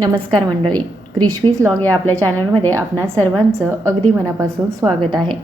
नमस्कार मंडळी क्रिशवीज लॉग या आपल्या चॅनलमध्ये आपणा सर्वांचं अगदी मनापासून स्वागत आहे.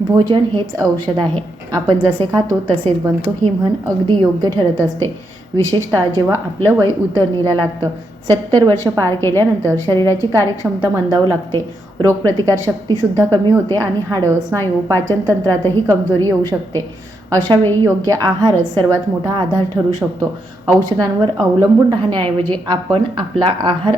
भोजन हेच औषध आहे. आपण जसे खातो तसेच बनतो ही म्हण अगदी योग्य ठरत असते. विशेषतः जेव्हा आपलं वय उतरणीला लागतं सत्तर वर्ष पार केल्यानंतर शरीराची कार्यक्षमता मंदावू लागते. रोगप्रतिकारशक्तीसुद्धा कमी होते आणि हाडं स्नायू पाचनतंत्रातही कमजोरी येऊ शकते. अशा वेळी योग्य आहारच सर्वात मोठा आधार ठरू शकतो. औषधांवर अवलंबून राहण्याऐवजी आपण आपला आहार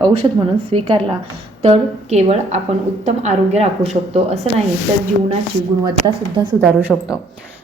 औषध म्हणून स्वीकारला तर केवळ आपण उत्तम आरोग्य राखू शकतो असं नाही तर जीवनाची गुणवत्तासुद्धा सुधारू शकतो.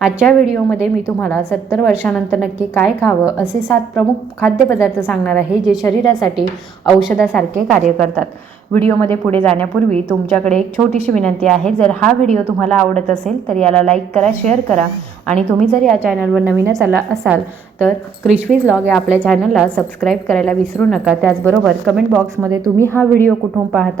आजच्या व्हिडिओमध्ये मी तुम्हाला सत्तर वर्षानंतर नक्की काय खावं असे सात प्रमुख खाद्यपदार्थ सांगणार आहे जे शरीरासाठी औषधासारखे कार्य करतात. व्हिडिओमध्ये पुढे जाण्यापूर्वी तुमच्याकडे एक छोटीशी विनंती आहे. जर हा व्हिडिओ तुम्हाला आवडत असेल तर याला लाईक करा शेअर करा आणि तुम्ही जर या चॅनलवर नवीनच आला असाल तर क्रिशवीज लॉग या आपल्या चॅनलला सबस्क्राईब करायला विसरू नका. त्याचबरोबर कमेंट बॉक्समध्ये तुम्ही हा व्हिडिओ कुठून पाहत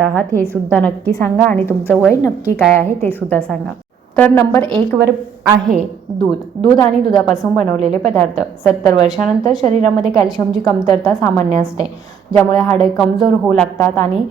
आहात हे सुद्धा नक्की सांगा आणि तुमचं वय नक्की काय आहे ते सुद्धा सांगा. तर नंबर एकवर आहे दूध. दूध आणि दुधापासून बनवलेले पदार्थ. सत्तर वर्षानंतर शरीरामध्ये कॅल्शियमची कमतरता सामान्य असते ज्यामुळे हाडे कमजोर होऊ लागतात आणि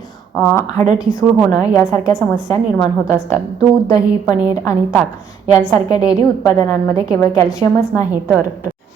हाडं ठिसूळ होणं यासारख्या समस्या निर्माण होत असतात. दूध दही पनीर आणि ताक यांसारख्या डेअरी उत्पादनांमध्ये केवळ कॅल्शियमच नाही तर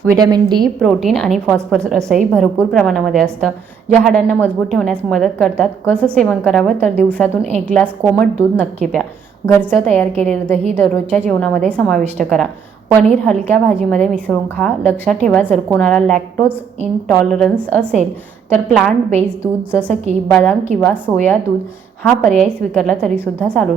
विटॅमिन डी प्रोटीन आणि फॉस्फरसही भरपूर प्रमाणामध्ये असतं जे हाडांना मजबूत ठेवण्यास मदत करतात. कसं सेवन करावं? तर दिवसातून एक ग्लास कोमट दूध नक्की प्या. घरचं तयार केलेलं दही दररोजच्या जेवणामध्ये समाविष्ट करा. पनीर हलक्या भाजीमध्ये मिसळून खा. लक्षात ठेवा जर कोणाला लॅक्टोज इनटॉलरन्स असेल तर प्लांट बेस्ड दूध जसं की बदाम किंवा सोया दूध हा पर्याय स्वीकारला तरीसुद्धा चालू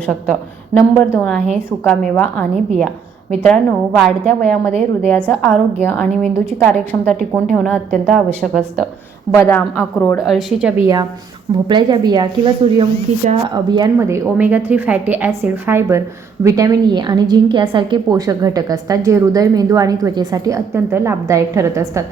शकतं. नंबर दोन आहे सुकामेवा आणि बिया. मित्रांनो वाढत्या वयामध्ये हृदयाचं आरोग्य आणि मेंदूची कार्यक्षमता टिकून ठेवणं अत्यंत आवश्यक असतं. बदाम अक्रोड अळशीच्या बिया भोपळ्याच्या बिया किंवा सूर्यमुखीच्या बियांमध्ये omega three fatty acid fibre vitamin A आणि झिंक यासारखे पोषक घटक असतात जे हृदय मेंदू आणि त्वचेसाठी अत्यंत लाभदायक ठरत असतात.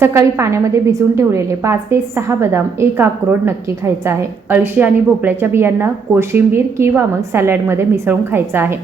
सकाळी पाण्यामध्ये भिजवून ठेवलेले पाच ते सहा बदाम एक अक्रोड नक्की खायचा आहे. अळशी आणि भोपळ्याच्या बियांना कोशिंबीर किंवा मग सॅलॅडमध्ये मिसळून खायचं आहे.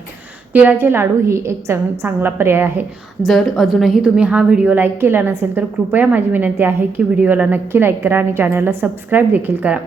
तिळाचे लाडू ही एक चांग चांगला पर्याय आहे. जर अजूनही तुम्ही हा व्हिडिओ लाईक केला नसेल तर कृपया माझी विनंती आहे की व्हिडिओला नक्की लाईक करा आणि चॅनलला सबस्क्राईब देखील करा.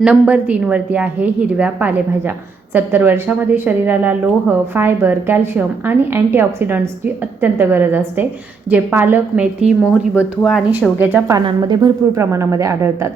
नंबर तीनवरती आहे हिरव्या पालेभाज्या. सत्तर वर्षामध्ये शरीराला लोह फायबर कॅल्शियम आणि अँटीऑक्सिडंट्सची अत्यंत गरज असते जे पालक मेथी मोहरी बथुआ आणि शेवग्याच्या पानांमध्ये भरपूर प्रमाणामध्ये आढळतात.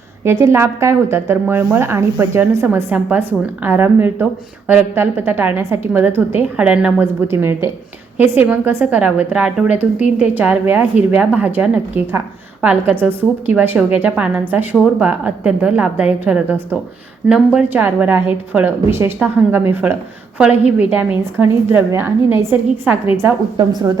याचे लाभ काय होतात? तर मळमळ आणि पचन समस्यांपासून आराम मिळतो. रक्ताल्पता टाळण्यासाठी मदत होते. हाडांना मजबूती मिळते. हे सेवन कसं करावं? तर आठवड्यातून तीन ते चार वेळा हिरव्या भाज्या नक्की खा. पालकाचं सूप किंवा शेवग्याच्या पानांचा शोरबा अत्यंत लाभदायक ठरत असतो. नंबर चारवर आहेत फळं विशेषतः हंगामी फळं. फळं ही विटॅमिन्स खनिज द्रव्य आणि नैसर्गिक साखरेचा उत्तम स्रोत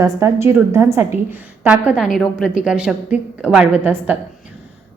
असतात जी वृद्धांसाठी ताकद आणि रोगप्रतिकारशक्ती वाढवत असतात.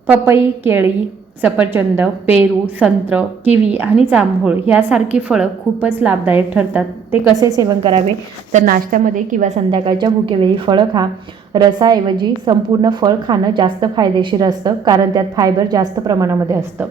पपई केळी सफरचंद पेरू संत्र किवी आणि जांभूळ यासारखी फळं खूपच लाभदायक ठरतात. ते कसे सेवन करावे? तर नाश्त्यामध्ये किंवा संध्याकाळच्या भुकेवेळी फळं खा. रसाऐवजी संपूर्ण फळ खाणं जास्त फायदेशीर असतं कारण त्यात फायबर जास्त प्रमाणामध्ये असतं.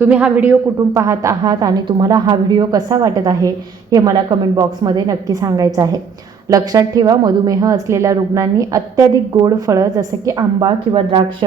तुम्ही हा व्हिडिओ कुठून पाहत आहात आणि तुम्हाला हा व्हिडिओ कसा वाटत आहे हे मला कमेंट बॉक्समध्ये नक्की सांगायचं आहे. लक्षात ठेवा मधुमेह असलेल्या रुग्णांनी अत्याधिक गोड फळं जसं की आंबा किंवा द्राक्ष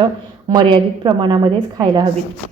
मर्यादित प्रमाणामध्येच खायला हवीत.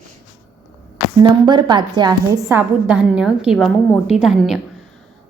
नंबर पाचचे आहे साबूत धान्य किंवा मग मोठी धान्य.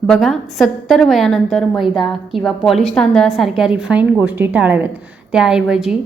बघा सत्तर वयानंतर मैदा किंवा पॉलिश तांदळासारख्या रिफाईन गोष्टी टाळाव्यात. त्याऐवजी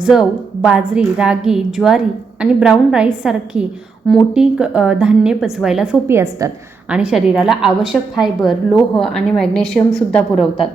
जव बाजरी रागी ज्वारी आणि ब्राऊन राईससारखी मोठी क धान्ये पचवायला सोपी असतात आणि शरीराला आवश्यक फायबर लोह आणि मॅग्नेशियमसुद्धा पुरवतात.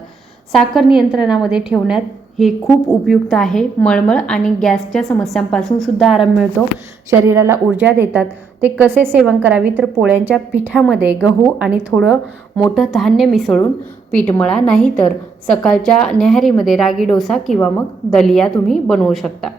साखर नियंत्रणामध्ये ठेवण्यात हे खूप उपयुक्त आहे. मळमळ आणि गॅसच्या समस्यांपासून सुद्धा आराम मिळतो. शरीराला ऊर्जा देतात. ते कसे सेवन करावी तर पोळ्यांच्या पिठामध्ये गहू आणि थोडं मोठं धान्य मिसळून पीठ मळा. नाहीतर सकाळच्या न्याहारीमध्ये रागी डोसा किंवा मग दलिया तुम्ही बनवू शकता.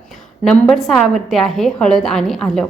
नंबर सहावरती आहे हळद आणि आलं.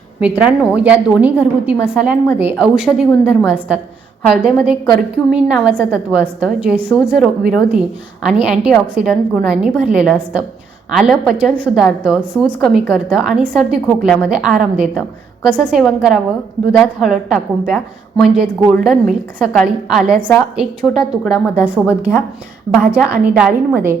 मित्रांनो या दोन्ही घरगुती मसाल्यांमध्ये औषधी गुणधर्म असतात. हळदेमध्ये कर्क्युमिन नावाचं तत्व असतं जे सूज रो विरोधी आणि अँटीऑक्सिडंट गुणांनी भरलेलं असतं. आलं पचन सुधारतं सूज कमी करतं आणि सर्दी खोकल्यामध्ये आराम देतं. कसं सेवन करावं? दुधात हळद टाकून प्या. म्हणजेच गोल्डन मिल्क सकाळी आल्याचा एक छोटा तुकडा मधासोबत घ्या. भाज्या आणि डाळींमध्ये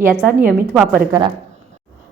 याचा नियमित वापर करा.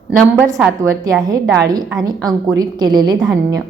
नंबर सातवरती आहे डाळी आणि अंकुरित केलेले धान्य.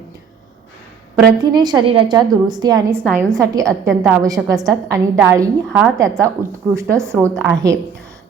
प्रथिने शरीराच्या दुरुस्ती आणि स्नायूंसाठी अत्यंत आवश्यक असतात आणि डाळी हा त्याचा उत्कृष्ट स्रोत आहे.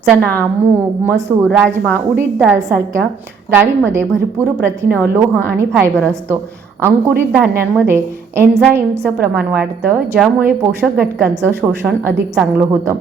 चना मूग मसूर राजमा उडीद डाळ सारख्या डाळींमध्ये भरपूर प्रथिनं लोह आणि फायबर असतो. अंकुरित धान्यांमध्ये एन्झाईमचं प्रमाण वाढतं ज्यामुळे पोषक घटकांचं शोषण अधिक चांगलं होतं.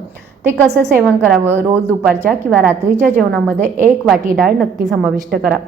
ते कसं सेवन करावं? रोज दुपारच्या किंवा रात्रीच्या जेवणामध्ये एक वाटी डाळ नक्की समाविष्ट करा.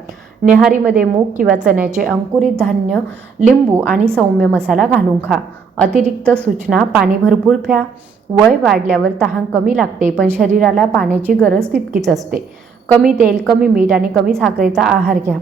नेहारीमध्ये मूग किंवा चण्याचे अंकुरित धान्य लिंबू आणि सौम्य मसाला घालून खा. अतिरिक्त सूचना पाणी भरपूर प्या. वय वाढल्यावर तहान कमी लागते पण शरीराला पाण्याची गरज तितकीच असते. कमी तेल कमी मीठ आणि कमी साखरेचा आहार घ्या.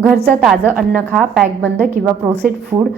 घरचं ताजं अन्न खा पॅकबंद किंवा प्रोसेस्ड फूड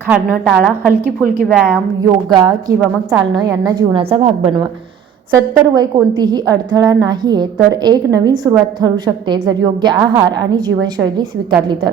खाणं टाळा. हलकी फुलकी व्यायाम योगा किंवा मग चालणं यांना जीवनाचा भाग बनवा. सत्तर वय कोणतीही अडथळा नाही आहे तर एक नवीन सुरुवात ठरू शकते जर योग्य आहार आणि जीवनशैली स्वीकारली तर.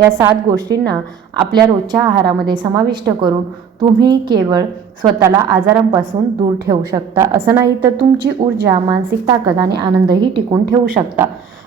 या सात गोष्टींना आपल्या रोजच्या आहारामध्ये समाविष्ट करून तुम्ही केवळ स्वतःला आजारांपासून दूर ठेवू शकता. असं नाही तर तुमची ऊर्जा मानसिक ताकद आणि आनंदही टिकून ठेवू शकता.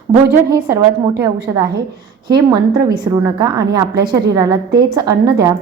भोजन हे सर्वात मोठे औषध आहे. हे मंत्र विसरू नका आणि आपल्या शरीराला तेच अन्न द्या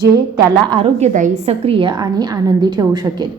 जे त्याला आरोग्यदायी सक्रिय आणि आनंदी ठेवू शकेल.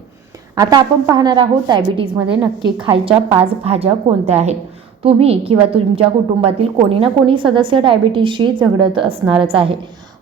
आता आपण पाहणार आहोत डायबिटीजमध्ये नक्की खायच्या पाच भाज्या कोणत्या आहेत? तुम्ही किंवा तुमच्या कुटुंबातील कोणी ना कोणी सदस्य डायबिटीजशी झगडत असणारच आहे.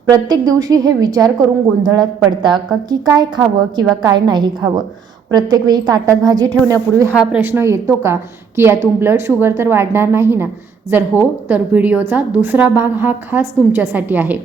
प्रत्येक दिवशी हे विचार करून गोंधळात पडता का की काय खावं किंवा काय नाही खावं? प्रत्येक वेळी ताटात भाजी ठेवण्यापूर्वी हा प्रश्न येतो का? की यातून ब्लड शुगर तर वाढणार नाही ना? जर हो तर व्हिडिओचा दुसरा भाग हा खास तुमच्यासाठी आहे.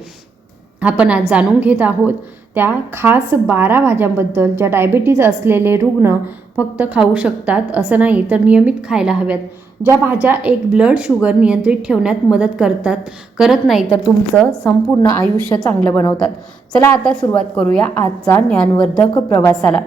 आपण आज जाणून घेत आहोत त्या खास बारा भाज्यांबद्दल ज्या डायबिटीज असलेले रुग्ण फक्त खाऊ शकतात असं नाही तर नियमित खायला हव्यात. ज्या भाज्या एक ब्लड शुगर नियंत्रित ठेवण्यात मदत करतात करत नाही तर तुमचं संपूर्ण आयुष्य चांगलं बनवतात. चला आता सुरुवात करूया आजचा ज्ञानवर्धक प्रवासाला.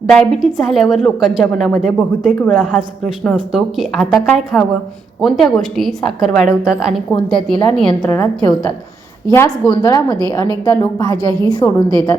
डायबिटीज झाल्यावर लोकांच्या मनामध्ये बहुतेक वेळा हाच प्रश्न असतो की आता काय खावं? कोणत्या गोष्टी साखर वाढवतात आणि कोणत्या तिला नियंत्रणात ठेवतात? ह्याच गोंधळामध्ये अनेकदा लोक भाज्याही सोडून देतात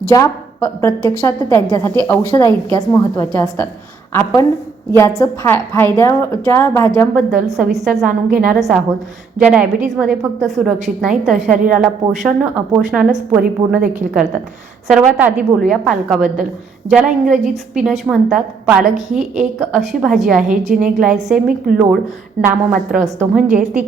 ज्या प प्रत्यक्षात त्यांच्यासाठी औषधा इतक्याच महत्त्वाच्या असतात. आपण याचं फा फायद्याच्या भाज्यांबद्दल सविस्तर जाणून घेणारच आहोत. ज्या डायबिटीजमध्ये फक्त सुरक्षित नाही तर शरीराला पोषण पोषणानंच परिपूर्ण देखील करतात. सर्वात आधी बोलूया पालकाबद्दल. ज्याला इंग्रजीत स्पिनच म्हणतात पालक ही एक अशी भाजी आहे जिने ग्लायसेमिक लोड नाममात्र असतो. म्हणजे ती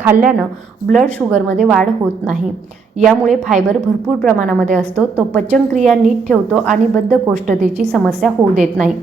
खाल्ल्यानं ब्लड शुगरमध्ये वाढ होत नाही. यामुळे फायबर भरपूर प्रमाणामध्ये असतो. तो पचनक्रिया नीट ठेवतो आणि बद्धकोष्ठतेची समस्या होऊ देत नाही.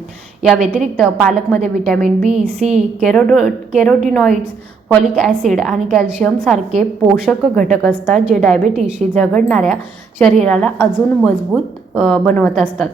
या व्यतिरिक्त पालकमध्ये विटॅमिन बी सी केरोडो केरोटिनॉइड्स फॉलिक ॲसिड आणि कॅल्शियमसारखे पोषक घटक असतात जे डायबेटीसशी झगडणाऱ्या शरीराला अजून मजबूत बनवत असतात.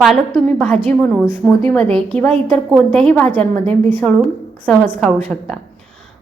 पालक तुम्ही भाजी म्हणून स्मूदीमध्ये किंवा इतर कोणत्याही भाज्यांमध्ये मिसळून सहज खाऊ शकता.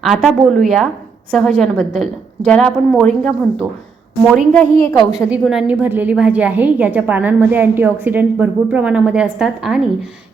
आता बोलूया सहजनबद्दल. ज्याला आपण मोरिंगा म्हणतो मोरिंगा ही एक औषधी गुणांनी भरलेली भाजी आहे. याच्या पानांमध्ये अँटीऑक्सिडंट भरपूर प्रमाणामध्ये असतात आणि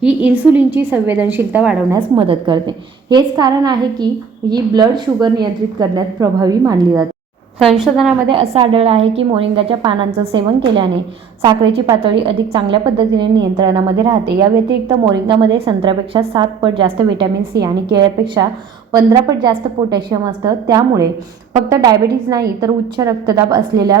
ही इन्सुलिनची संवेदनशीलता वाढवण्यास मदत करते. हेच कारण आहे की ही ब्लड शुगर नियंत्रित करण्यात प्रभावी मानली जाते. संशोधनामध्ये असं आढळलं आहे की मोरिंगाच्या पानांचं सेवन केल्याने साखरेची पातळी अधिक चांगल्या पद्धतीने नियंत्रणामध्ये राहते. या व्यतिरिक्त मोरिंगामध्ये संत्र्यापेक्षा सात पट जास्त व्हिटॅमिन सी आणि केळ्यापेक्षा पंधरा पट जास्त पोटॅशियम असतं त्यामुळे फक्त डायबिटीज नाही तर उच्च रक्तदाब असलेल्या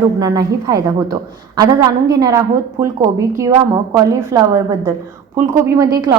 रुग्णांनाही फायदा होतो. आता जाणून घेणार आहोत फुलकोबी किंवा मग कॉलीफ्लॉवरबद्दल फुलकोबीमध्ये क्लॉ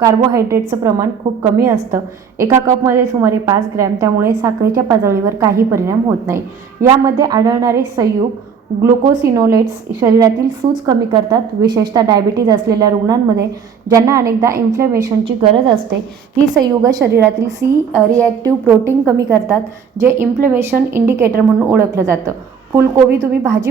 कार्बोहायड्रेटचं प्रमाण खूप कमी असतं. एका कपमध्ये सुमारे पाच ग्रॅम त्यामुळे साखरेच्या पातळीवर काही परिणाम होत नाही. यामध्ये आढळणारे संयुग ग्लुकोसिनोलेट्स शरीरातील सूज कमी करतात. विशेषतः डायबिटीज असलेल्या रुग्णांमध्ये ज्यांना अनेकदा इन्फ्लेमेशनची गरज असते ही संयुग शरीरातील सी रिॲक्टिव्ह प्रोटीन कमी करतात जे इन्फ्लेमेशन इंडिकेटर म्हणून ओळखलं जातं. फुलकोबी तुम्ही भाजी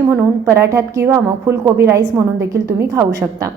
म्हणून पराठ्यात किंवा मग फुलकोबी राईस म्हणून देखील तुम्ही खाऊ शकता.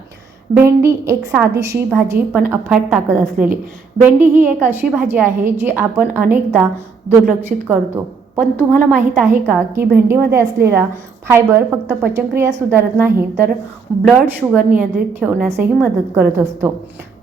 भेंडी एक साधीशी भाजी पण अफाट ताकद असलेली. भेंडी ही एक अशी भाजी आहे जी आपण अनेकदा दुर्लक्षित करतो. पण तुम्हाला माहीत आहे का की भेंडीमध्ये असलेला फायबर फक्त पचनक्रिया सुधारत नाही तर ब्लड शुगर नियंत्रित ठेवण्यासही मदत करत असतो.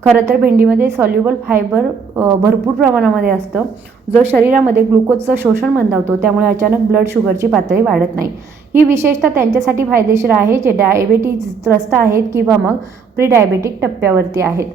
खरं तर भेंडीमध्ये सॉल्युबल फायबर भरपूर प्रमाणामध्ये असतं. जो शरीरामध्ये ग्लुकोजचं शोषण मंदावतो त्यामुळे अचानक ब्लड शुगरची पातळी वाढत नाही. ही विशेषतः त्यांच्यासाठी फायदेशीर आहे जे डायबेटीज त्रस्त आहेत किंवा मग प्री डायबेटिक टप्प्यावरती आहेत.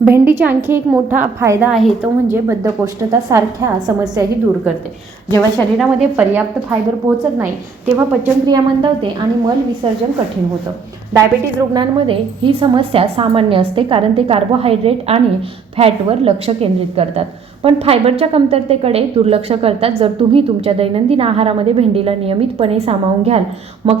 भेंडीचा आणखी एक मोठा फायदा आहे तो म्हणजे बद्धकोष्ठतासारख्या समस्याही दूर करते. जेव्हा शरीरामध्ये पर्याप्त फायबर पोहोचत नाही तेव्हा पचनक्रिया मंदावते आणि मल विसर्जन कठीण होतं. डायबेटीज रुग्णांमध्ये ही समस्या सामान्य असते कारण ते कार्बोहायड्रेट आणि फॅटवर लक्ष केंद्रित करतात. पण फायबरच्या कमतरतेकडे दुर्लक्ष करतात. जर तुम्ही तुमच्या दैनंदिन आहारामध्ये भेंडीला नियमितपणे सामावून घ्याल मग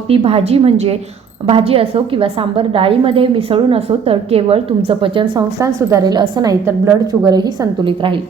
ती भाजी म्हणजे भाजी असो किंवा सांबर डाळीमध्ये मिसळून असो तर केवळ तुमचं पचन संस्थान सुधारेल असं नाही तर ब्लड शुगरही संतुलित राहील.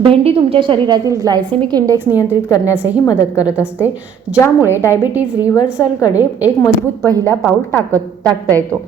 भेंडी तुमच्या शरीरातील ग्लायसेमिक इंडेक्स नियंत्रित करण्यासही मदत करत असते ज्यामुळे डायबिटीज रिव्हर्सलकडे एक मजबूत पहिला पाऊल टाकत टाकता येतो.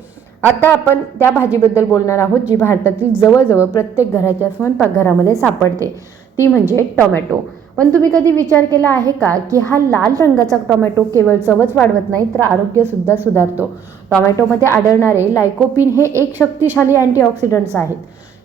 आता आपण त्या भाजीबद्दल बोलणार आहोत जी भारतातील जवळजवळ प्रत्येक घराच्या स्वयंपाकघरामध्ये सापडते. ती म्हणजे टोमॅटो. पण तुम्ही कधी विचार केला आहे का की हा लाल रंगाचा टोमॅटो केवळ चवच वाढवत नाही तर आरोग्यसुद्धा सुधारतो? टोमॅटोमध्ये आढळणारे लायकोपिन हे एक शक्तिशाली अँटीऑक्सिडंट्स आहेत.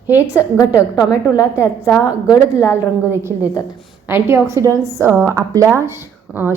हेच घटक टोमॅटोला त्याचा गडद लाल रंग देखील देतात. अँटीऑक्सिडंट्स आपल्या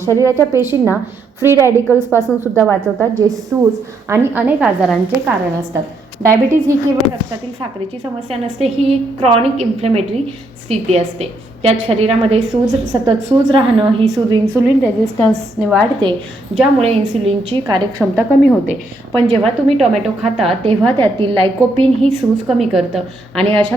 शरीराच्या पेशींना फ्री रॅडिकल्सपासून सुद्धा वाचवतात जे सूज आणि अनेक आजारांचे कारण असतात. डायबिटीज ही केवळ रक्तातील साखरेची समस्या नसते ही एक क्रॉनिक इन्फ्लेमेटरी स्थिती असते. त्यात शरीरामध्ये सूज सतत सूज राहणं ही सूज इन्सुलिन रेझिस्टन्सने वाढते ज्यामुळे इन्सुलिनची कार्यक्षमता कमी होते. पण जेव्हा तुम्ही टोमॅटो खाता तेव्हा त्यातील लायकोपिन ही सूज कमी करतं आणि अशा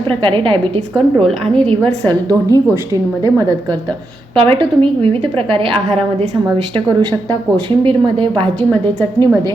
प्रकारे डायबिटीज कंट्रोल आणि रिव्हर्सल दोन्ही गोष्टींमध्ये मदत करतं. टोमॅटो तुम्ही विविध प्रकारे आहारामध्ये समाविष्ट करू शकता. कोशिंबीरमध्ये भाजीमध्ये चटणीमध्ये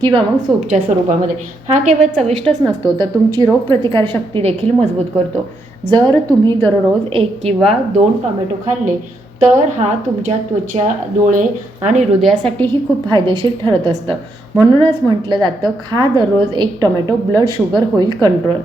किंवा मग सूपच्या स्वरूपामध्ये. हा केवळ चविष्टच नसतो तर तुमची रोगप्रतिकारशक्ती देखील मजबूत करतो. जर तुम्ही दररोज एक किंवा दोन टोमॅटो खाल्ले तर हा तुमच्या त्वचा डोळे आणि हृदयासाठीही खूप फायदेशीर ठरत असतं. म्हणूनच म्हटलं जातं खा दररोज एक टोमॅटो ब्लड शुगर होईल कंट्रोल.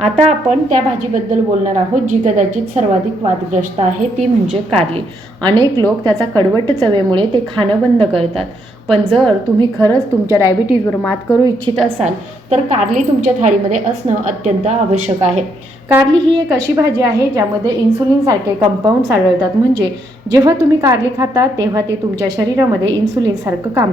आता आपण त्या भाजीबद्दल बोलणार आहोत जी कदाचित सर्वाधिक वादग्रस्त आहे ती म्हणजे कारली. अनेक लोक त्याचा कडवट चवेमुळे ते खाणं बंद करतात. पण जर तुम्ही खरंच तुमच्या डायबिटीजवर मात करू इच्छित असाल तर कारली तुमच्या थाळीमध्ये असणं अत्यंत आवश्यक आहे. कारली ही एक अशी भाजी आहे ज्यामध्ये इन्सुलिनसारखे कंपाऊंड्स आढळतात. म्हणजे जेव्हा तुम्ही कारली खाता तेव्हा ते तुमच्या शरीरामध्ये इन्सुलिनसारखं काम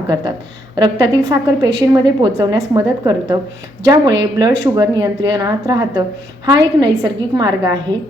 करतात. रक्तातील साखर पेशींमध्ये पोचवण्यास मदत करतं ज्यामुळे ब्लड शुगर नियंत्रणात राहतं. हा एक नैसर्गिक मार्ग आहे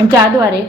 ज्याद्वारे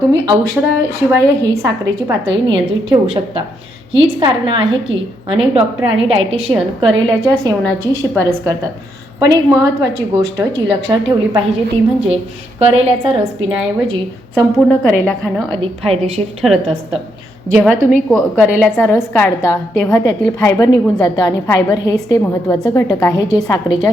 तुम्ही औषधाशिवायही साखरेची पातळी नियंत्रित ठेवू शकता. हीच कारणं आहे की अनेक डॉक्टर आणि डायटिशियन करेल्याच्या सेवनाची शिफारस करतात. पण एक महत्त्वाची गोष्ट जी लक्षात ठेवली पाहिजे ती म्हणजे करेल्याचा रस पिण्याऐवजी संपूर्ण करेला खाणं अधिक फायदेशीर ठरत असतं. जेव्हा तुम्ही को करेल्याचा रस काढता तेव्हा त्यातील फायबर निघून जातं आणि फायबर हेच ते महत्त्वाचं घटक आहे जे साखरेच्या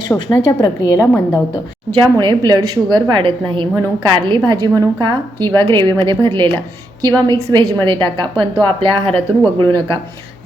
शोषणाच्या प्रक्रियेला मंदावतं ज्यामुळे ब्लड शुगर वाढत नाही. म्हणून कारली भाजी म्हणून खा किंवा ग्रेव्हीमध्ये भरलेला किंवा मिक्स व्हेजमध्ये टाका पण तो आपल्या आहारातून वगळू नका.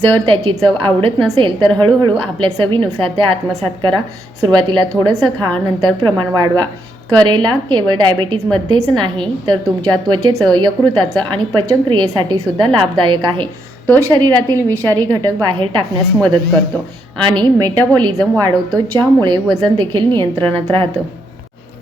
जर त्याची चव आवडत नसेल तर हळूहळू आपल्या चवीनुसार ते आत्मसात करा. सुरुवातीला थोडंसं खा नंतर प्रमाण वाढवा. करेला केवळ डायबेटीजमध्येच नाही तर तुमच्या त्वचेचं यकृताचं आणि पचनक्रियेसाठी सुद्धा लाभदायक आहे. तो शरीरातील विषारी घटक बाहेर टाकण्यास मदत करतो आणि मेटाबॉलिझम वाढवतो ज्यामुळे वजन देखील नियंत्रणात राहतं.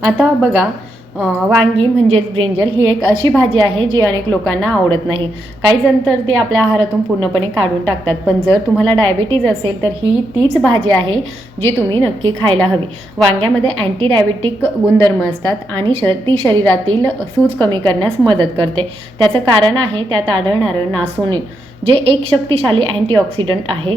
आता बघा वांगी म्हणजेच ब्रिंजल ही एक अशी भाजी आहे जी अनेक लोकांना आवडत नाही. काही जण तर ती आपल्या आहारातून पूर्णपणे काढून टाकतात. पण जर तुम्हाला डायबिटीज असेल तर ही तीच भाजी आहे जी तुम्ही नक्की खायला हवी. वांग्यामध्ये अँटी डायबिटिक गुणधर्म असतात आणि श ती शरीरातील सूज कमी करण्यास मदत करते. त्याचं कारण आहे त्यात आढळणारं नासोनिन. जे एक शक्तिशाली अँटीऑक्सिडंट आहे.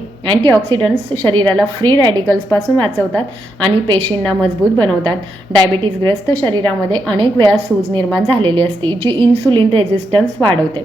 अँटीऑक्सिडंट्स शरीराला फ्री रॅडिकल्सपासून वाचवतात आणि पेशींना मजबूत बनवतात. डायबिटीजग्रस्त शरीरामध्ये अनेक वेळा सूज निर्माण झालेली असते जी इन्सुलिन रेझिस्टन्स वाढवते.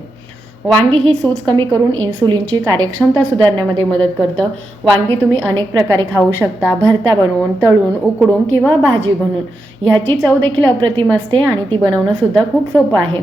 वांगी ही सूज कमी करून इन्सुलिनची कार्यक्षमता सुधारण्यामध्ये मदत करतं. वांगी तुम्ही अनेक प्रकारे खाऊ शकता भरता बनवून तळून उकडून किंवा भाजी बनवून. ह्याची चव देखील अप्रतिम असते आणि ती बनवणं सुद्धा खूप सोपं आहे.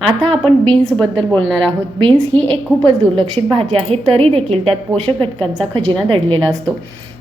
आता आपण बीन्सबद्दल बोलणार आहोत. बीन्स ही एक खूपच दुर्लक्षित भाजी आहे तरी देखील त्यात पोषक घटकांचा खजिना दडलेला असतो.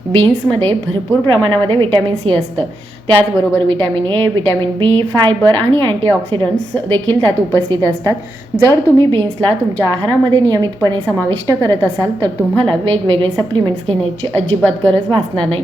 बीन्समध्ये भरपूर प्रमाणामध्ये विटॅमिन सी असतं. त्याचबरोबर vitamin A vitamin B fibre आणि अँटीऑक्सिडंट्स देखील त्यात उपस्थित असतात. जर तुम्ही बीन्सला तुमच्या आहारामध्ये नियमितपणे समाविष्ट करत असाल तर तुम्हाला वेगवेगळे सप्लिमेंट्स घेण्याची अजिबात गरज भासणार नाही.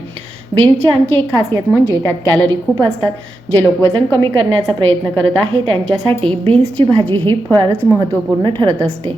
बीन्सची आणखी एक खासियत म्हणजे त्यात कॅलरी खूप असतात. जे लोक वजन कमी करण्याचा प्रयत्न करत आहे त्यांच्यासाठी बीन्सची भाजी ही फारच महत्त्वपूर्ण ठरत असते.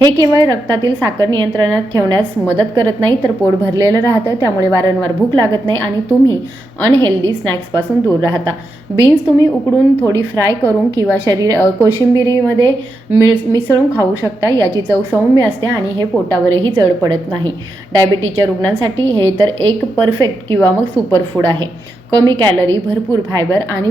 हे केवळ रक्तातील साखर नियंत्रणात ठेवण्यास मदत करत नाही तर पोट भरलेलं राहतं त्यामुळे वारंवार भूक लागत नाही आणि तुम्ही अनहेल्दी स्नॅक्सपासून दूर राहता. बीन्स तुम्ही उकडून थोडी फ्राय करून किंवा शरीर कोशिंबिरीमध्ये मिळ मिसळून खाऊ शकता याची चव सौम्य असते आणि हे पोटावरही जड पडत नाही. डायबिटीजच्या रुग्णांसाठी हे तर एक परफेक्ट किंवा मग सुपरफूड आहे. कमी कॅलरी भरपूर फायबर आणि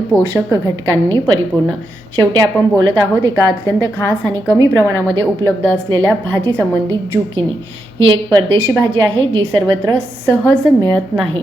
पोषक घटकांनी परिपूर्ण. शेवटी आपण बोलत आहोत एका अत्यंत खास आणि कमी प्रमाणामध्ये उपलब्ध असलेल्या भाजीसंबंधी जुकिनी. ही एक परदेशी भाजी आहे जी सर्वत्र सहज मिळत नाही.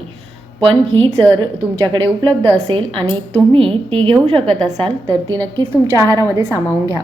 पण ही जर तुमच्याकडे उपलब्ध असेल आणि तुम्ही ती घेऊ शकत असाल तर ती नक्कीच तुमच्या आहारामध्ये सामावून घ्या.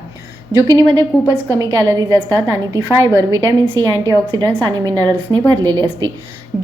जुकिनीमध्ये खूपच कमी कॅलरीज असतात आणि ती फायबर विटॅमिन सी अँटीऑक्सिडंट्स आणि मिनरल्सनी भरलेली असते.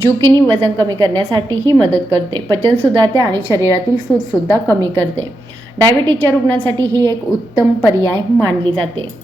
जुकिनी वजन कमी करण्यासाठीही मदत करते. पचन सुधारते आणि शरीरातील सूतसुद्धा कमी करते. डायबिटीजच्या रुग्णांसाठी ही एक उत्तम पर्याय मानली जाते.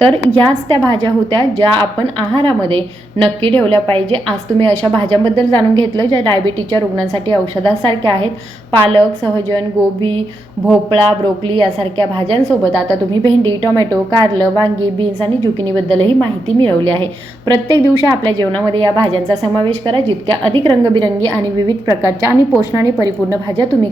तर याच त्या भाज्या होत्या ज्या आपण आहारामध्ये नक्की ठेवल्या पाहिजे. आज तुम्ही अशा भाज्यांबद्दल जाणून घेतलं ज्या डायबिटीजच्या रुग्णांसाठी औषधासारख्या आहेत. पालक सहजन गोबी भोपळा ब्रोकली यासारख्या भाज्यांसोबत आता तुम्ही भेंडी टोमॅटो कारलं वांगी बीन्स आणि जुकिनीबद्दलही माहिती मिळवली आहे. प्रत्येक दिवशी आपल्या जेवणामध्ये या भाज्यांचा समावेश करा जितक्या अधिक रंगबिरंगी आणि विविध प्रकारच्या आणि पोषणाने परिपूर्ण भाज्या तुम्ही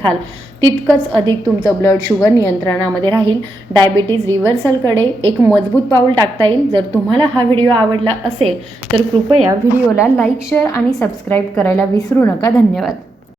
खाल तितकंच अधिक तुमचं ब्लड शुगर नियंत्रणामध्ये राहील. डायबिटीज रिव्हर्सलकडे एक मजबूत पाऊल टाकता येईल. जर तुम्हाला हा व्हिडिओ आवडला असेल तर कृपया व्हिडिओला लाईक शेअर आणि सबस्क्राईब करायला विसरू नका. धन्यवाद.